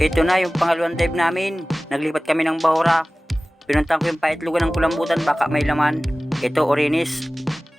Ito na yung pangalawang dive namin. Naglipat kami ng Bahura. Pinuntahan ko yung paitlugan ng kulambutan baka may laman. Ito orinis.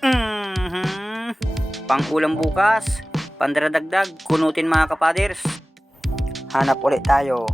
Mhm. Pang bukas. Pandaradagdag. Kunutin mga kapaders. Hanap ulit tayo.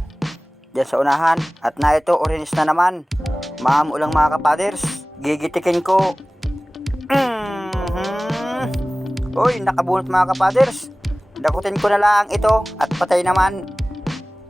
Diyan sa unahan. At na ito orinis na naman. Maam ulang mga kapaders. Gigitikin ko. Mhm. Uy, nakabunot mga kapaders. Dakutin ko na lang ito at patay naman.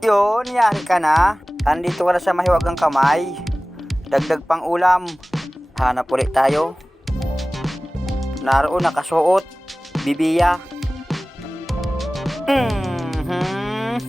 Yun, yari ka na. Andito ka na sa mahiwagang kamay. Dagdag pang ulam. Hanap ulit tayo. Naroon nakasuot. Bibiya. Mhm.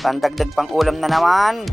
Pandagdag pang ulam na naman.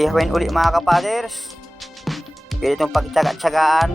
Ihawin uli mga kapaders. Pili itong pagtsaga-tsagaan.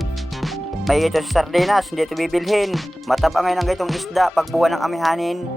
May ito sa sardinas, hindi ito bibilhin. Matabang ngayon ang itong isda pag buwan ng amihanin.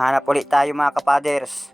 Hanap ulit tayo mga kapaders.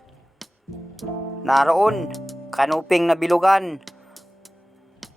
Naroon, kanuping na bilugan.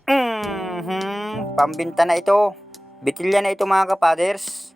Mhm, pambinta na ito. Bitilya na ito mga kapaders.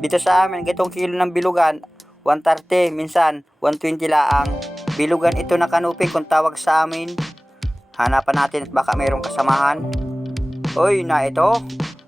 Dito sa amin, gitong kilo ng bilugan, 130, minsan 120 laang. Bilugan ito na kanuping kung tawag sa amin. Hanapan natin at baka mayroong kasamahan. Uy, na ito.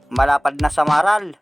Malapad na sa maral.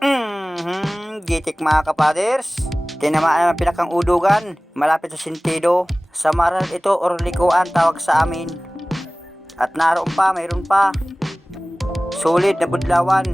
Mhm, gitik mga kapaders. Tinamaan naman pinakang udugan, malapit sa sentido. Sa maral ito or likuan tawag sa amin. At naroon pa, mayroon pa. Solid na budlawan.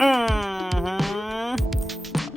Mhm.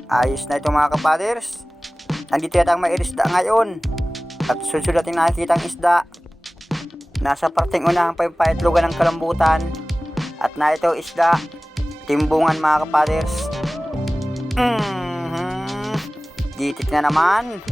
Ayos na ito mga kapaders. Nandito yata ang may ngayon. At susunod natin nakikita ang isda. Nasa parting unahan pa yung paitlugan ng kalambutan. At na ito isda. Timbungan mga kapaders. Mhm. Gitik na naman.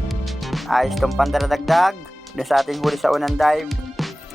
Ayos tong pandaradagdag. Doon sa ating huli sa unang dive.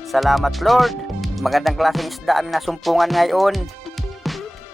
Salamat Lord. Magandang klaseng isda ang nasumpungan ngayon.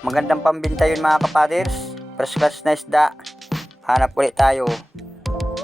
Magandang pambinta yun mga kapaders. First class na isda. Hanap ulit tayo.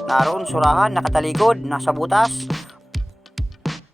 Naroon surahan, nakatalikod, nasa butas.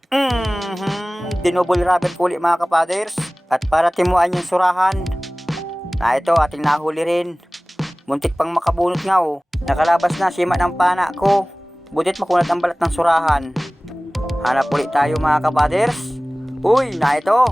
Mhm. Dinubol rubber puli mga kapaders. At para timuan yung surahan. Na ito ating nahuli rin. Muntik pang makabunot nga oh. Nakalabas na sima ng pana ko. Butit makunat ang balat ng surahan. Hanap ulit tayo mga kapaders. Uy, na ito.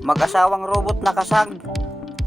Mag-asawang robot na kasag.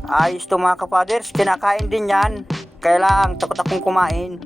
Ayos to mga kapaders. Kinakain din yan. Kailangan takot akong kumain.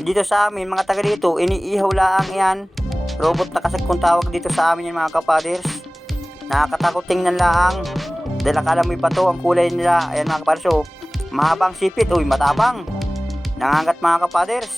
Dito sa amin, mga taga dito, iniihaw lang yan. Robot na kasag kung tawag dito sa amin yung mga kapaders. Nakakatakot tingnan lang. Dahil akala mo iba to ang kulay nila. Ayan mga kapaders, oh. Mahabang sipit, uy, matabang. Nangangat mga kapaders.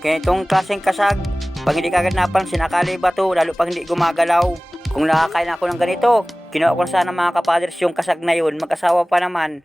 Kaya itong klaseng kasag, pag hindi kagad napansin, akala iba to, lalo pag hindi gumagalaw. Kung nakakain ako ng ganito, kinuha ko na sana mga kapaders yung kasag na yun, mag-asawa pa naman.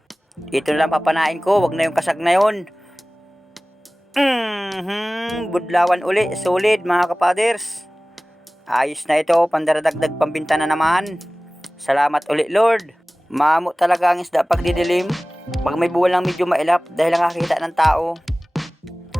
Ito na lang papanain ko, wag na yung kasag na yun. Mhm, budlawan uli, solid mga kapaders. Ayos na ito, pandaradagdag pambinta na naman. Salamat uli Lord. Maamo talaga ang isda pag didilim. Pag may buwan lang medyo mailap dahil nakakita ng tao.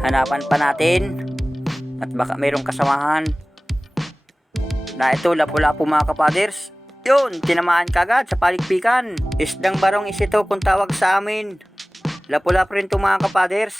Hanapan pa natin. At baka mayroong kasamahan. Na ito, lapu-lapu mga kapaders. Yun, tinamaan kagad sa paligpikan. Isdang barong is ito kung tawag sa amin. Lapu-lapu rin ito mga kapaders.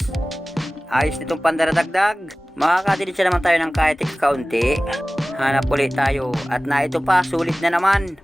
Ayos nitong pandaradagdag. Makakadilit siya naman tayo ng kahit kaunti. Hanap ulit tayo. At na ito pa, sulit na naman.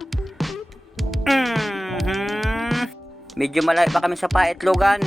Mhm. Medyo malayo pa kami sa paitlogan.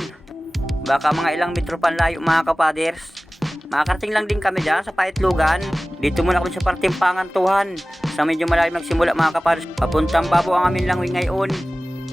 Baka mga ilang metro panlayo mga kapaders. Makakarating lang din kami dyan sa paitlogan. Dito muna kami sa parteng pangantuhan. Sa medyo malayo magsimula mga kapaders. Papuntang babo ang amin langoy ngayon.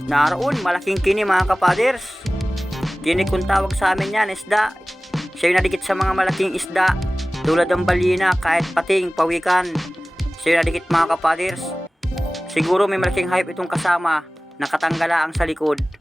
Naroon, malaking kini mga kapaders. Kini kung tawag sa amin yan, isda. Siya yung nadikit sa mga malaking isda. Tulad ng balina, kahit pating, pawikan. Siya yung nadikit mga kapaders. Siguro may malaking hype itong kasama. Nakatanggala ang sa likod.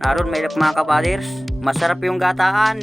Naroon may mga kapaders. Masarap yung gataan.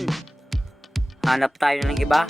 Hanap tayo ng iba.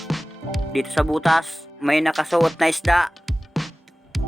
Dito sa butas, may nakasuot na isda.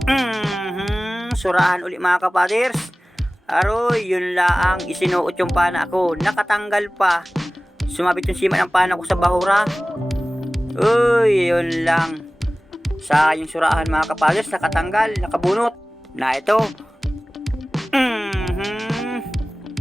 Mhm, surahan uli mga kapaders. Aroy, yun laang isinuot yung pana ko. Nakatanggal pa. Sumabit yung sima ng pana ko sa bahura. Uy, yun lang. Sa yung surahan mga kapaders, nakatanggal, nakabunot. Na ito.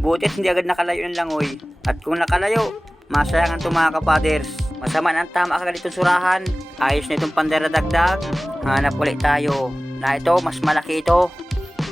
Butit hindi agad nakalayo ng langoy. At kung nakalayo, masayangan to mga kapaders. Masama na ang tama ka ganitong surahan. Ayos na itong pandaradagdag. Hanap ulit tayo. Na ito, mas malaki ito.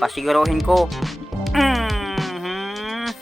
Pasiguruhin ko. Mhm.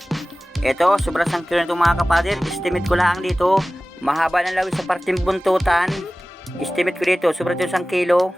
Ito, sobrang sangkilo nito mga kapader. Estimate ko lang dito. Mahaba ng lawis sa parting buntutan. Estimate ko dito, sobrang ito isang kilo.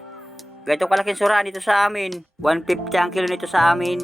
Ganito kalaking surahan dito sa amin. 150 ang kilo nito sa amin.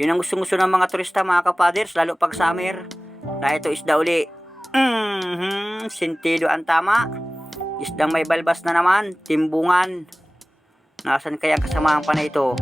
Yun ang gusto-gusto ng mga turista mga kapaders, lalo pag summer. Na ito isda uli. Mhm, sentido ang tama. Isdang may balbas na naman, timbungan. Nasaan kaya ang kasamahan pa na ito?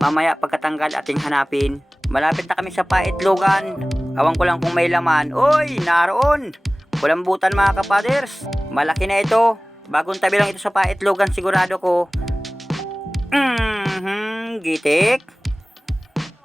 Mamaya pagkatanggal ating hanapin. Malapit na kami sa paitlogan. Awan ko lang kung may laman. Oy, naroon! Kulambutan mga kapaders. Malaki na ito. Bagong tabi lang ito sa paitlogan sigurado ko. Mhm, gitik.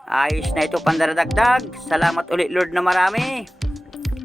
Ayos na ito pandaradagdag. Salamat ulit Lord na marami.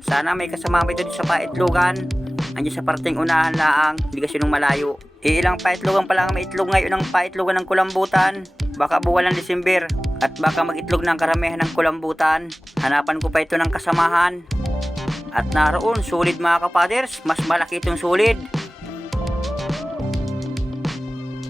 Sana may kasama ito sa paitlogan. Andiyan sa parting unahan laang, hindi kasi nung malayo. Iilang paitlogan pa lang ang may itlog ngayon ng paitlogan ng kulambutan. Baka buwan ng December at baka mag-itlog ng karamihan ng kulambutan. Hanapan ko pa ito ng kasamahan. At naroon, sulit mga kapaders, mas malaki itong sulit.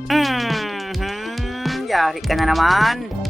Mhm, yari ka na naman.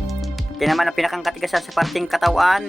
Ito naman ang pinakang katigasan sa parting katawan.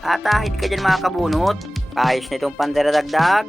At ah, hindi ka dyan mga kabunot. Ayos na itong pandaradagdag.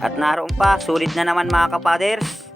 At naroon pa, sulit na naman mga kapaders.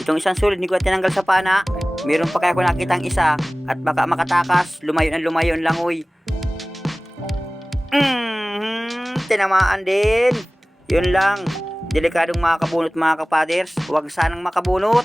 Itong isang sulit, hindi ko tinanggal sa pana. Meron pa kaya ko nakitang isa. At baka makatakas, lumayo na lumayo ang langoy. Mhm, tinamaan din. Yun lang. Delikadong mga kabunot mga kapaders. Huwag sanang makabunot.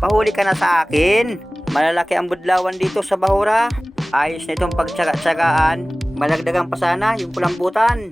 Pahuli ka na sa akin. Malalaki ang budlawan dito sa Bahura. Ayos na itong pagtsaga-tsagaan. Malagdagan pa sana yung kulambutan.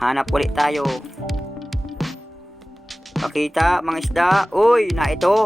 Hanap ulit tayo. Pakita mga isda. Uy, na ito.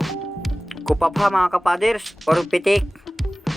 Kupap ha mga kapaders. Or pitik.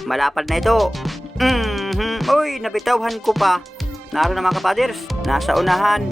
Malapad na ito. Mhm. Uy, nabitawhan ko pa. Naroon na mga kapaders. Nasa unahan.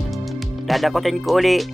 Dadakotin ko uli.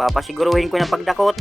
Papasiguruhin ko na pagdakot.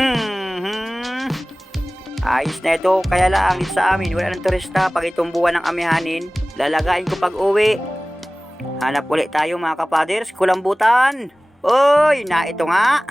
Mhm. Ayos na ito. Kaya lang sa amin, wala ng turista. Pag itong ng amihanin, lalagain ko pag uwi. Hanap ulit tayo mga kapaders. Kulambutan. Uy, na ito nga.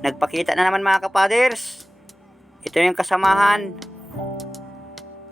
Nagpakita na naman mga kapaders. Ito yung kasamahan.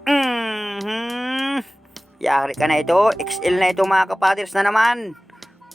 Mhm. Yari ka na ito. XL na ito mga kapaders na naman.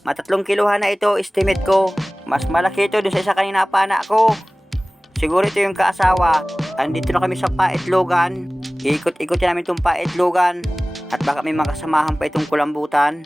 Matatlong kiluhan na ito, estimate ko. Mas malaki ito dun sa isa kanina pana ko. Siguro ito yung kaasawa. Andito na kami sa paitlogan. Ikot-ikot namin itong paitlogan. At baka may makasamahan pa itong kulambutan.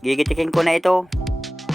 Gigitikin ko na ito.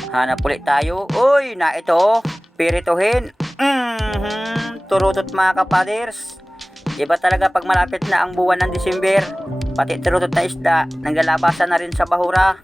Hanap ulit tayo. Uy, na ito. Pirituhin. Mhm. Turutot mga kapaders. Iba talaga pag malapit na ang buwan ng December. Pati turutot na isda, nanggalabasan na rin sa bahura.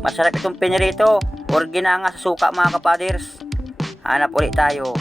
Masarap itong pinirito or ginanga sa suka mga kapaders. Hanap ulit tayo.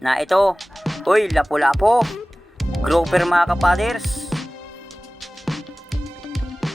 Na ito. Uy, lapo-lapo. Grouper mga kapaders.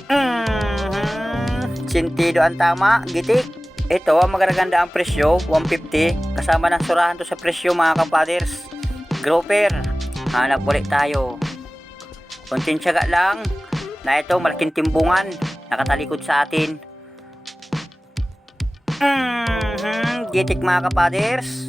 Mhm. Sentido ang tama, gitik. Ito ang magaganda ang presyo, 150. Kasama ng surahan to sa presyo mga kapaders. Grouper. Hanap ulit tayo. Kunting tiyaga lang. Na ito, malaking timbungan. Nakatalikod sa atin. Mhm. Gitik mga kapaders.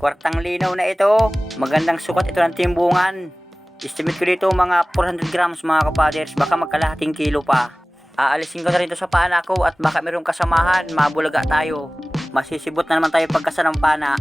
Kwartang linaw na ito. Magandang sukat ito ng timbungan. Estimate ko dito mga 400 grams mga kapaders. Baka magkalahating kilo pa. Aalisin ko na rin sa pana ko at baka mayroong kasamahan. Mabulaga tayo. Masisibot na naman tayo pagkasa ng pana.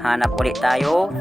Hanap ulit tayo.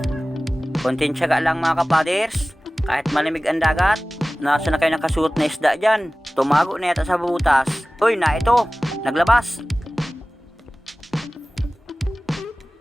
Konting tiyaga lang mga kapaders. Kahit malamig ang dagat, nasa na kayo nakasuot na isda dyan. Tumago na yata sa butas. Uy, na ito. Naglabas.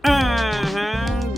Mhm,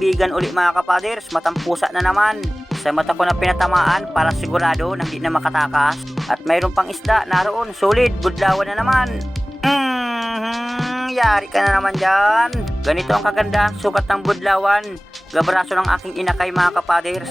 bigan uli mga kapaders, matampusa na naman. Sa mata ko na pinatamaan para sigurado na hindi na makatakas. At mayroon pang isda naroon, solid, budlawan na naman. Mhm, yari ka na naman dyan. Ganito ang kagandahan sukat ng budlawan. Gabraso ng aking inakay mga kapaders.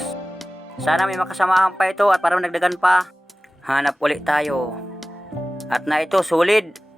Sana may makasamahan pa ito at parang nagdagan pa. Hanap ulit tayo. At na ito, solid.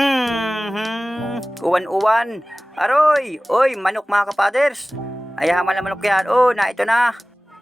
Mhm. Uwan-uwan. Aroy! Oy, manok mga kapaders. Ayahaman na manok yan. Oh, na ito na.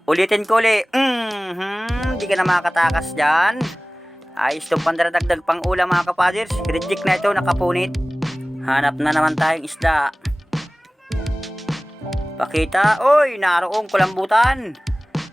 Ulitin ko ulit. Mhm. Di ka na makakatakas dyan. Ayos itong pandaradagdag pang ulam mga kapaders. Reject na ito, nakapunit. Hanap na naman tayong isda. Pakita, oy, naroong kulambutan.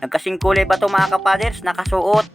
Nagkasing kulay ba ito mga kapaders? Nakasuot.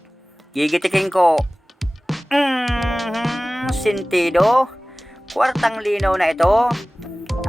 Gigitikin ko. Mm-hmm, sentido. Kwartang linaw na ito.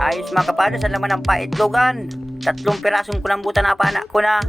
Ayos mga kapaders, ang laman ng paitlogan. Tatlong pirasong kulambutan na panak ko na.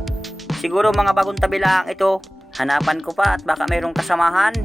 Siguro mga bagong tabi lang ito. Hanapan ko pa at baka mayroong kasamahan.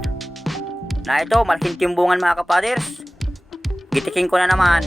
Na ito, malaking timbungan mga kapaders. Gitikin ko na naman.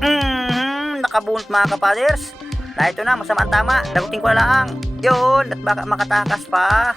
Mm, nakabunot mga kapaders. Na ito na, masama ang tama. Dagutin ko na lang. Yun, at baka makatakas pa.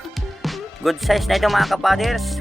Good size na ito mga kapaders.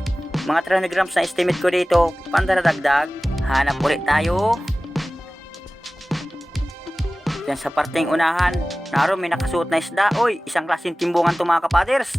Mga 300 grams na estimate ko dito. Pandaradagdag. Hanap ulit tayo. Yan sa parteng unahan. Naroon may nakasuot na isda. Oy, isang klaseng timbungan to mga kapaders.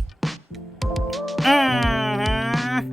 mm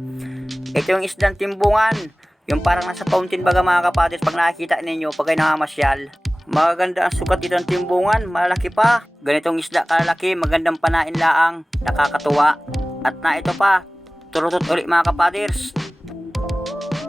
Ito yung isdang timbungan. Yung parang nasa fountain baga mga kapaders pag nakikita ninyo pag kayo namamasyal. Magaganda ang sukat dito ng timbungan, malalaki pa. Ganitong isda kalalaki, magandang panain laang, nakakatuwa. At na ito pa, turutot ulit mga kapaders.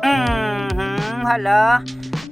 Mm-hmm, hala.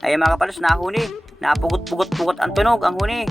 Ay mga kapaders, nahuni. Napugot-pugot-pugot ang tunog, ang huni.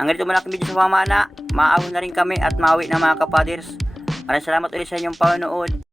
Ang ganito malaking video sa pamana, maawin na rin kami at mawi na mga kapaders. Maraming salamat ulit sa inyong panonood.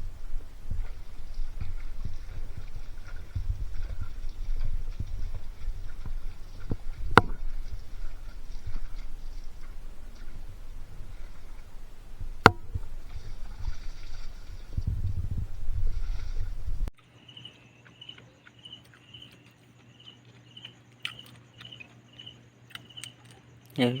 Yan.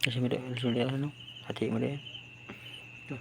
Kasi mo dahil sulit ano. Hati mo dahil. Ito.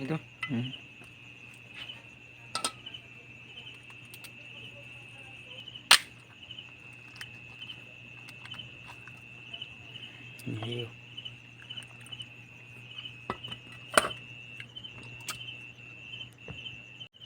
Ito. Hmm. Iyo.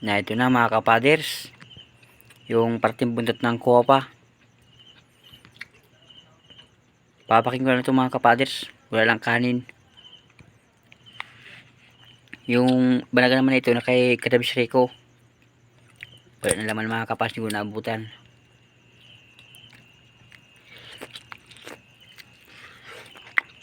Na ito na mga kapaders. Yung parting buntot ng kopa. Papaking ko lang ito mga kapaders. Wala lang kanin. Yung banaga naman ito na kay Katabis Rico. Wala na laman mga kapas hindi ko naabutan.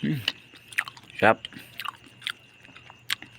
Hmm. Sarap.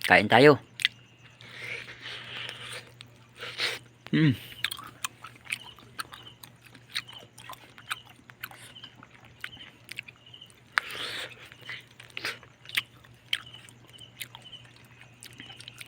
Kain tayo. Hmm.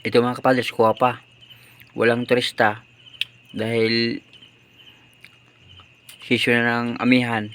Ito mga kapadres kuha pa. Walang turista. Dahil sisyo na ng amihan.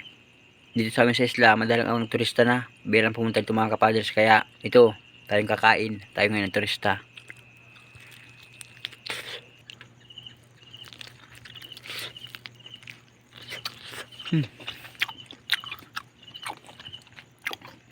Dito sa amin sa isla madalang ang turista na. Bilang pumunta ito mga kapadres kaya ito tayong kakain. Tayo ngayon ng turista. Hmm.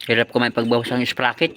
hirap ko may pagbawas ang sprocket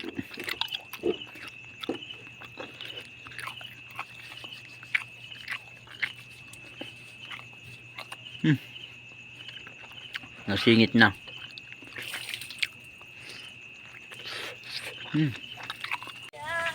Nasingit na. Hmm.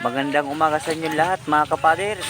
Magandang umaga sa inyo lahat mga kapaders.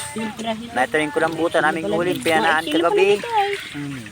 Na ito yung kulambutan naming huling piyanaan kagabi. Hmm.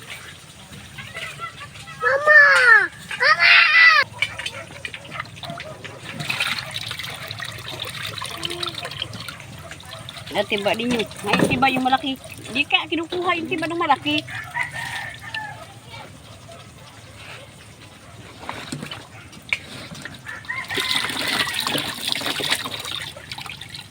At tiba din yun. Ay, tiba yung malaki. Hindi ka kinukuha yung tiba ng malaki.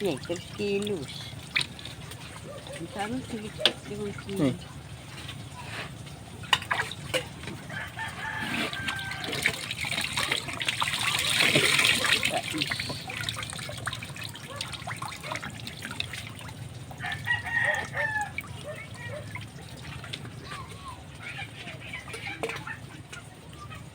Yan, 3 kilos. Ang saan ang silit? Limang kilo. Eh.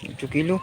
Ito kilo.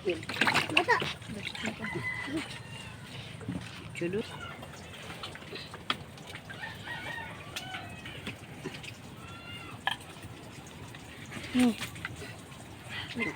So, Chulot.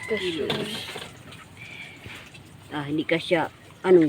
Kilos. Ah, hindi ka siya, ano?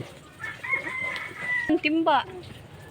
Ang timba.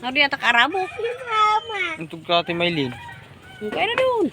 Ano yata karabo? Ang tugkati Maylin. Ang kaya na doon.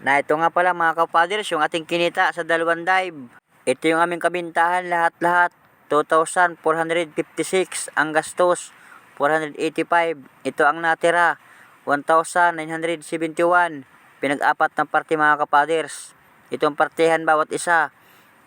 Na ito nga pala mga kapaders, yung ating kinita sa dalawang dive. Ito yung aming kabintahan lahat-lahat. 2,456 ang gastos. 485. Ito ang natira. 1,971. Pinag-apat ng parte mga kapaders. Itong partihan bawat isa.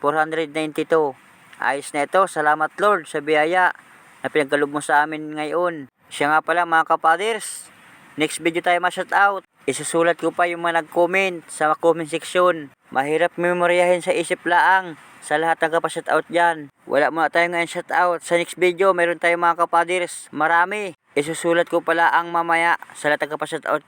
492. Ayos na ito. Salamat Lord sa biyaya na pinagkaloob mo sa amin ngayon. Siya nga pala mga kapaders. Next video tayo ma-shoutout. Isusulat ko pa yung mga nag-comment sa comment section. Mahirap memoryahin sa isip laang sa lahat ng kapashoutout dyan. Wala muna tayo ngayon shoutout. Sa next video, meron tayong mga kapaders. Marami. Isusulat ko pala ang mamaya sa lahat ng kapashoutout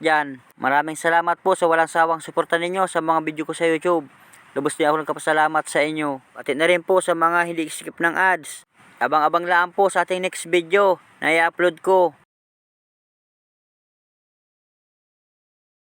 dyan. Maraming salamat po sa walang sawang suporta ninyo sa mga video ko sa YouTube. Lubos din ako nagkapasalamat sa inyo. Pati na rin po sa mga hindi skip ng ads. Abang-abang lang po sa ating next video na i-upload ko.